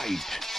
Fight!